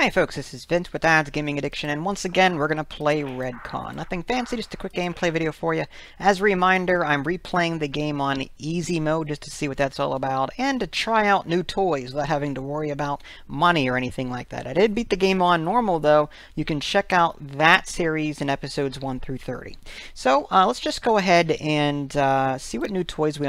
Hi folks, this is Vince with Dad's Gaming Addiction, and once again we're going to play Redcon. Nothing fancy, just a quick gameplay video for you. As a reminder, I'm replaying the game on easy mode just to see what that's all about, and to try out new toys without having to worry about money or anything like that. I did beat the game on normal though. You can check out that series in episodes 1 through 30. So uh, let's just go ahead and uh, see what new toys we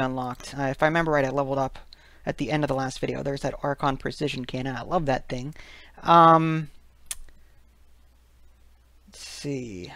unlocked. Uh, if I remember right, I leveled up at the end of the last video. There's that Archon Precision Cannon. I love that thing. Um, let's see.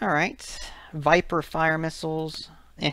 All right. Viper fire missiles. Eh.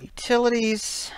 Utilities.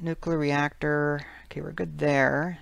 Nuclear reactor. Okay, we're good there.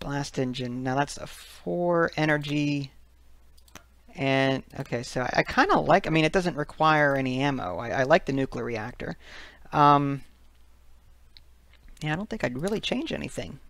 Blast engine. Now that's a four energy. And, okay, so I, I kind of like, I mean, it doesn't require any ammo. I, I like the nuclear reactor. Um, yeah, I don't think I'd really change anything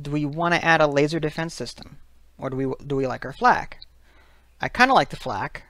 do we want to add a laser defense system? Or do we, do we like our flak? I kind of like the flak.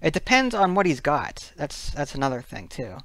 It depends on what he's got. That's that's another thing too.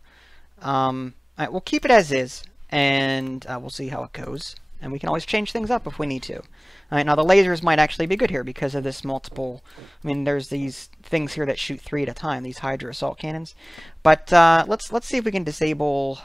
Um, all right, we'll keep it as is, and uh, we'll see how it goes. And we can always change things up if we need to. All right, now the lasers might actually be good here because of this multiple. I mean, there's these things here that shoot three at a time. These Hydra assault cannons. But uh, let's let's see if we can disable.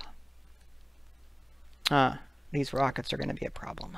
Uh, these rockets are going to be a problem.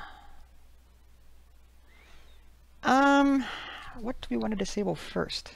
Um, what do we want to disable first?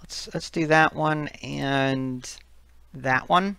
Let's let's do that one and that one.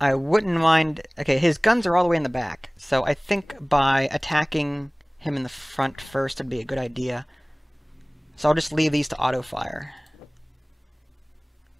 I wouldn't mind. Okay, his guns are all the way in the back, so I think by attacking him in the front first would be a good idea. So I'll just leave these to auto fire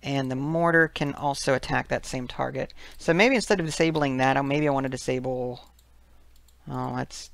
and the mortar can also attack that same target. So maybe instead of disabling that, oh, maybe I want to disable... Oh, that's...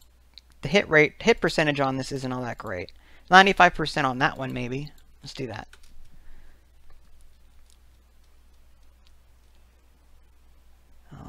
The hit rate, hit percentage on this isn't all that great. 95% on that one, maybe. Let's do that.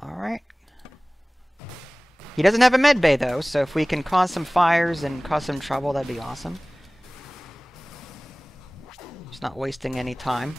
Alright. He doesn't have a med bay, though, so if we can cause some fires and cause some trouble, that'd be awesome. Just not wasting any time.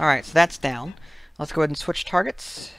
Alright, so that's down. Let's go ahead and switch targets.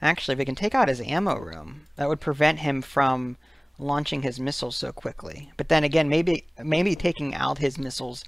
Actually, if we can take out his ammo room, that would prevent him from launching his missiles so quickly. But then again, maybe maybe taking out his missiles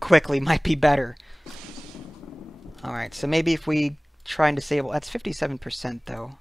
quickly might be better. Alright, so maybe if we try and disable... That's 57% though.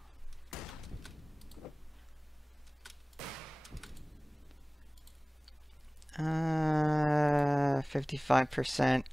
Uh, 55%.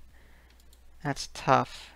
That's tough.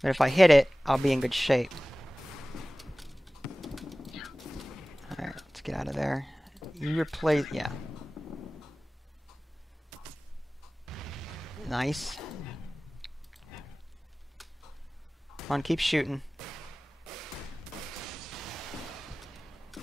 But if I hit it, I'll be in good shape. Alright, let's get out of there. You replace... yeah. Nice. Come on, keep shooting.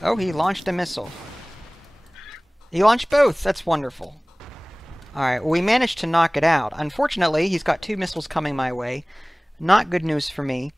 Oh, he launched a missile. He launched both. That's wonderful. Alright, we managed to knock it out. Unfortunately, he's got two missiles coming my way. Not good news for me.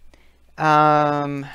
Um,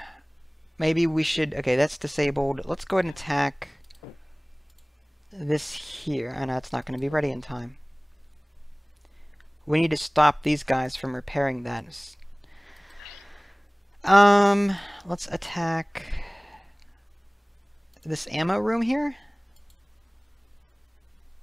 maybe we should... Okay, that's disabled. Let's go ahead and attack this here. I know it's not going to be ready in time. We need to stop these guys from repairing that. Um, let's attack this ammo room here.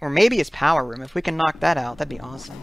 Or maybe his power room. If we can knock that out, that'd be awesome.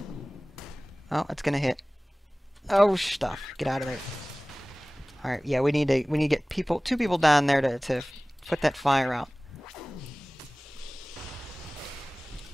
Oh, it's gonna hit. Oh, stuff. Get out of there. Alright, yeah, we need to we need to get people two people down there to, to put that fire out.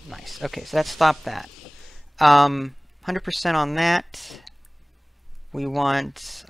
Nice. Okay, so that stopped that. Um, 100% on that. We want...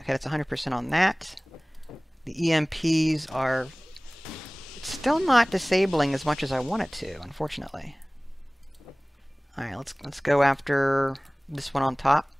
Okay, that's 100% on that. The EMPs are still not disabling as much as I want it to, unfortunately. Alright, let's let's go after this one on top.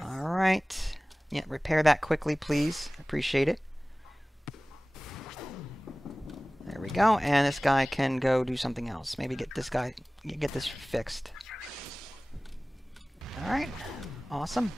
Alright. Yeah, repair that quickly, please. Appreciate it. There we go, and this guy can go do something else. Maybe get this guy, get this fixed. Alright, awesome.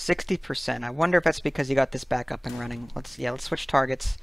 60%. I wonder if that's because you got this back up and running. Let's yeah, let's switch targets.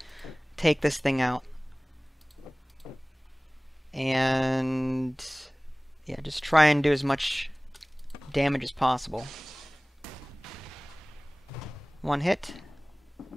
take this thing out. And yeah, just try and do as much damage as possible. One hit.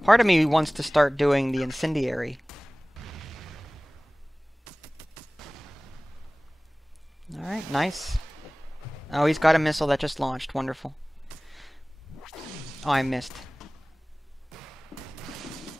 Part of me wants to start doing the incendiary. Alright, nice. Oh, he's got a missile that just launched. Wonderful. Oh, I missed.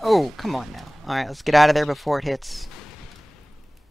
Oh, come on now. Alright, let's get out of there before it hits.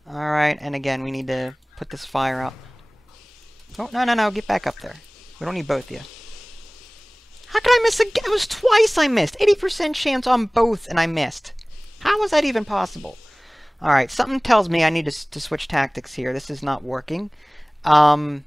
Alright, and again, we need to put this fire out. Oh, no, no, no, get back up there. We don't need both of you. How could I miss again? It was twice I missed. 80% chance on both, and I missed. How was that even possible? Alright, something tells me I need to, to switch tactics here. This is not working. Um,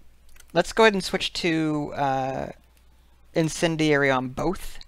let's go ahead and switch to uh, Incendiary on both.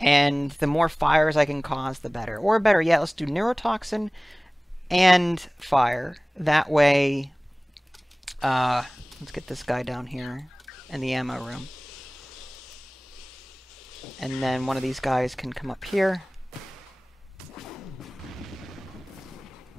And the more fires I can cause, the better. Or better yet, let's do Neurotoxin and Fire. That way, uh, let's get this guy down here in the ammo room. And then one of these guys can come up here.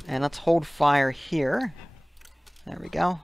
And let's hold fire here. There we go.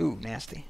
Ooh, nasty.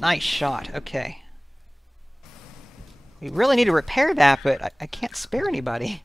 nice shot. Okay. We really need to repair that, but I, I can't spare anybody.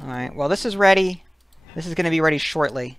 Alright, well this is ready. This is going to be ready shortly.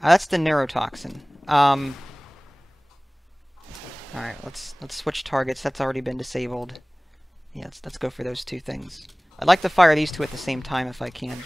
Uh, that's the neurotoxin. Um, Alright, let's let's switch targets. That's already been disabled. Yeah, let's, let's go for those two things. I'd like to fire these two at the same time if I can.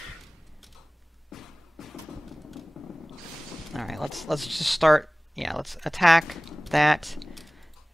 Alright, let's let's just start yeah, let's attack that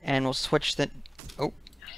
and we'll switch the oh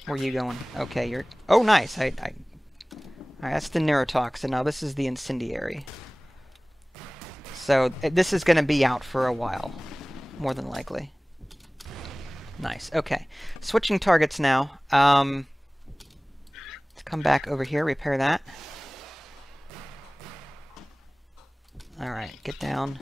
where are you going? Okay, you're oh nice. I, I Alright, that's the neurotoxin. Now this is the incendiary. So this is gonna be out for a while, more than likely. Nice. Okay. Switching targets now. Um Let's come back over here, repair that. Alright, get down.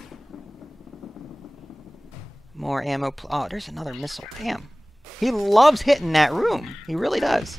More ammo. Oh, there's another missile. Damn. He loves hitting that room. He really does.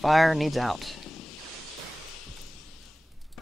Fire needs out.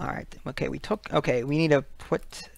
Alright, okay, we took... Okay, we need to put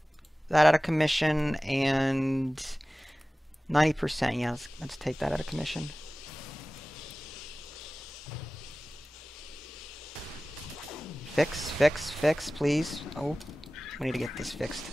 that out of commission and... 90%, yeah, let's, let's take that out of commission. Fix, fix, fix, please. Oh, we need to get this fixed.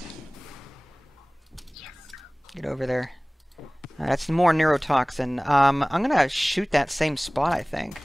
Get over there. Uh, that's more neurotoxin. Um, I'm gonna shoot that same spot, I think.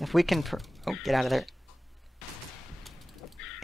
If we can... oh, get out of there.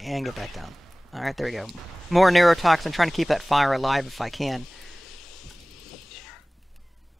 And get back down. Alright, there we go. More neurotoxin, trying to keep that fire alive if I can.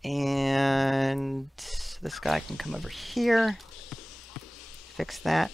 And this guy can come over here. Fix that.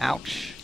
Ouch.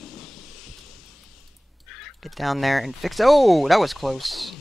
Get down there and fix. Oh, that was close.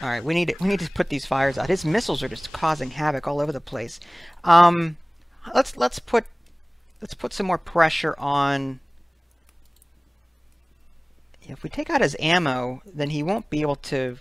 All right, we need to, we need to put these fires out. His missiles are just causing havoc all over the place. Um, let's let's put let's put some more pressure on. If we take out his ammo, then he won't be able to.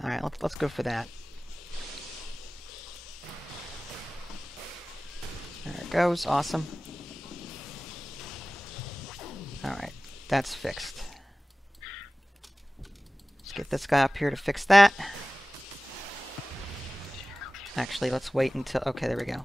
All right, let's let's go for that. There it goes. Awesome. Alright, that's fixed. Let's get this guy up here to fix that. Actually, let's wait until... Okay, there we go.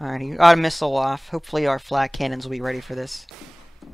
Alright, he got a missile off. Hopefully our flak cannons will be ready for this.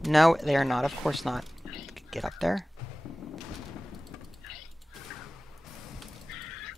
No, they are not. Of course not. Get up there.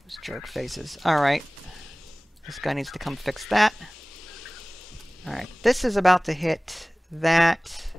Those jerk faces. Alright. This guy needs to come fix that. Alright, this is about to hit that.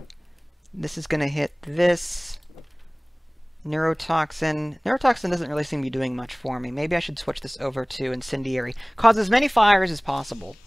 This is going to hit this. Neurotoxin. Neurotoxin doesn't really seem to be doing much for me. Maybe I should switch this over to Incendiary. Cause as many fires as possible.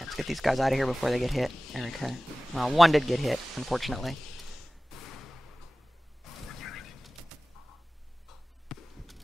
Let's get these guys out of here before they get hit. Okay. Well, one did get hit, unfortunately.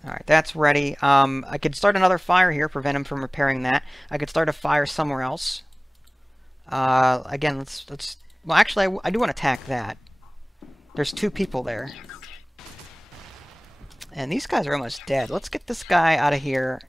Alright, that's ready. Um, I could start another fire here, prevent him from repairing that. I could start a fire somewhere else. Uh, again, let's, let's... Well, actually, I, I do want to attack that. There's two people there. And these guys are almost dead. Let's get this guy out of here.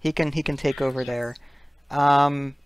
He can he can take over there. Um,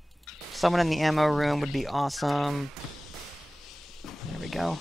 someone in the ammo room would be awesome. There we go.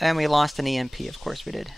And we lost an EMP, of course we did.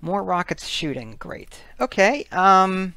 More rockets shooting, great. Okay, um...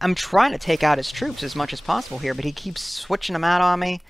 I'm trying to take out his troops as much as possible here, but he keeps switching them out on me.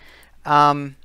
Um,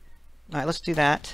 Alright, let's do that.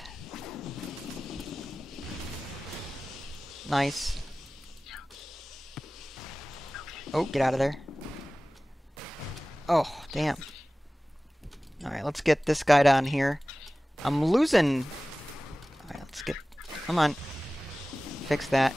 Nice. Oh, get out of there. Oh, damn. Alright, let's get this guy down here. I'm losing... Alright, let's get... Come on. Fix that.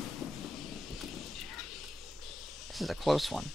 This is a close one.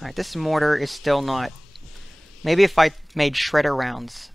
Alright, this mortar is still not... Maybe if I made shredder rounds.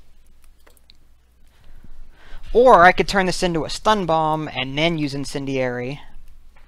Or I could turn this into a stun bomb and then use incendiary.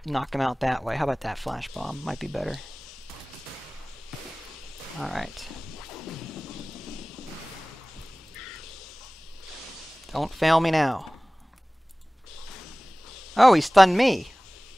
Knock him out that way. How about that flash bomb? Might be better. Alright. Don't fail me now. Oh, he stunned me.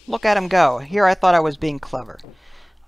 Look at him go. Here I thought I was being clever.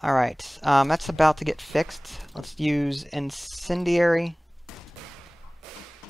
Alright, um, that's about to get fixed. Let's use Incendiary.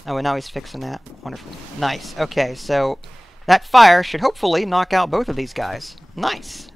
Oh, and now he's fixing that. Wonderful. Nice. Okay, so that fire should hopefully knock out both of these guys. Nice.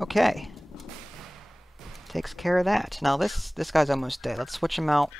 Okay. Takes care of that. Now this this guy's almost dead. Let's switch him out.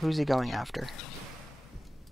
Who's he going after?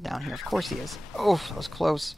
Down here. Of course he is. Oh, that was close.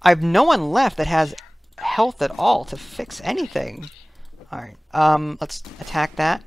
I have no one left that has health at all to fix anything. Alright, um, let's attack that.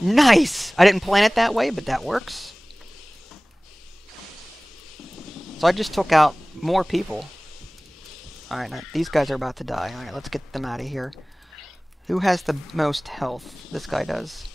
Nice! I didn't plan it that way, but that works. So I just took out more people. Alright, these guys are about to die. Alright, let's get them out of here. Who has the most health? This guy does.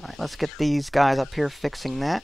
Alright, let's get these guys up here fixing that.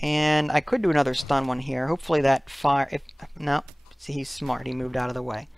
And I could do another stun one here. Hopefully that fire... If No. See, he's smart. He moved out of the way.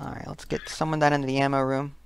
Alright, let's get someone down into the ammo room.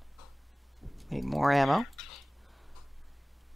We need more ammo.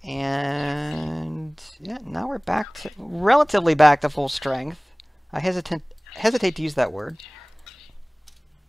And... Yeah, now we're back to... Relatively back to full strength. I hesitate, hesitate to use that word.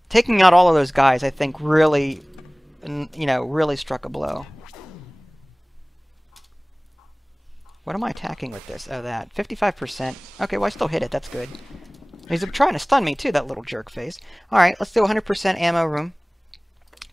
Taking out all of those guys, I think, really... You know, really struck a blow. What am I attacking with this? Oh, that. 55%. Okay, well, I still hit it. That's good. He's trying to stun me, too, that little jerk face. Alright, let's do 100% ammo room.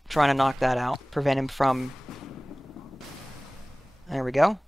Trying to knock that out. Prevent him from... There we go.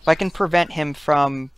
If I can prevent him from...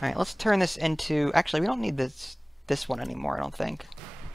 Alright, let's turn this into... Actually, we don't need this, this one anymore, I don't think.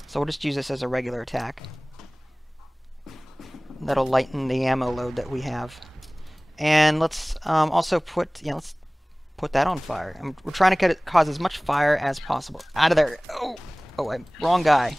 So we'll just use this as a regular attack. That'll lighten the ammo load that we have. And let's um, also put, yeah, let's put that on fire. We're trying to get it, cause as much fire as possible. Out of there. Oh, oh, I'm wrong guy.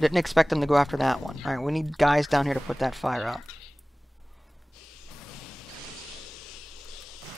Didn't expect them to go after that one. All right, we need guys down here to put that fire out.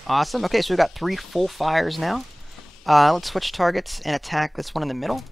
Awesome. Okay, so we've got three full fires now. Uh, let's switch targets and attack this one in the middle.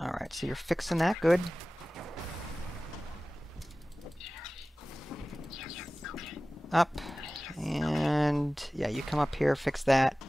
Alright, so you're fixing that. Good. Up. And yeah, you come up here, fix that.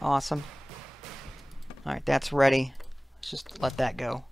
Awesome. Alright, that's ready. Let's just let that go.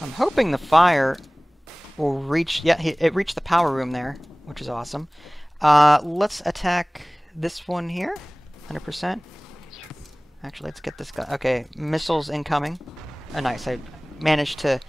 I'm hoping the fire will reach... Yeah, it reached the power room there, which is awesome. Uh, let's attack this one here. 100%. Actually, let's get this guy. Okay, missiles incoming. Oh, nice. I managed to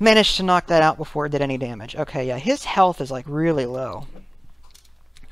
managed to knock that out before it did any damage. Okay, yeah, his health is like really low,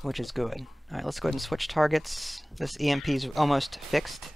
which is good. All right, let's go ahead and switch targets. This EMP is almost fixed.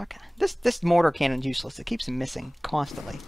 How can this this mortar cannon's useless. It keeps missing constantly.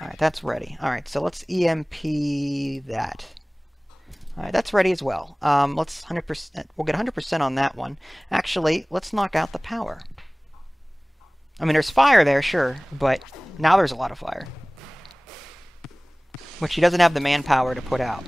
All right, that's ready. All right, so let's EMP that. All right, that's ready as well. Um, let's 100%. We'll get 100% on that one. Actually, let's knock out the power. I mean, there's fire there, sure, but now there's a lot of fire, which he doesn't have the manpower to put out.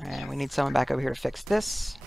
And we need someone back over here to fix this.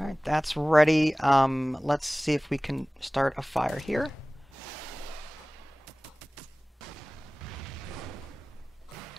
Alright, that's ready. Um, let's see if we can start a fire here.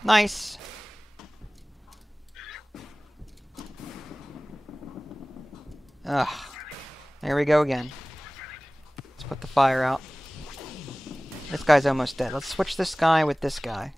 Nice. Ugh. There we go again. Let's put the fire out. This guy's almost dead. Let's switch this guy with this guy.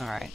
Alright.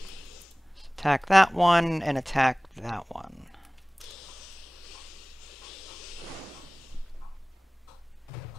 Attack that one and attack that one.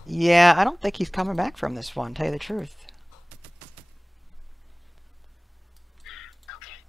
Yeah, I don't think he's coming back from this one, tell you the truth.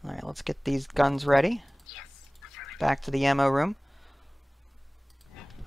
Alright, let's get these guns ready. Yes, Back to the ammo room.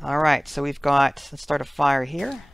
Alright, so we've got, let's start a fire here.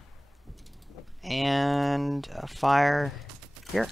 And a fire here.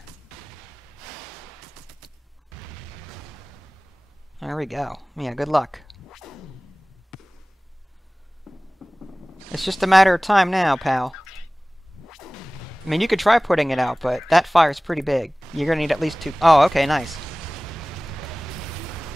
There we go. Yeah, good luck. It's just a matter of time now, pal. I mean, you could try putting it out, but that fire's pretty big. You're gonna need at least two... Oh, okay, nice.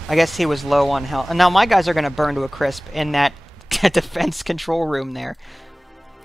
I guess he was low on health. Now my guys are gonna burn to a crisp in that defense control room there.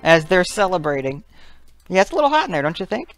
As they're celebrating. Yeah, it's a little hot in there, don't you think?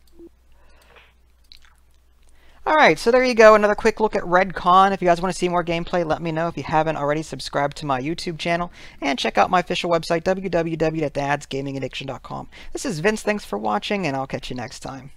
Alright, so there you go, another quick look at RedCon. If you guys want to see more gameplay, let me know. If you haven't already, subscribe to my YouTube channel, and check out my official website, www.dadsgamingaddiction.com. This is Vince, thanks for watching, and I'll catch you next time.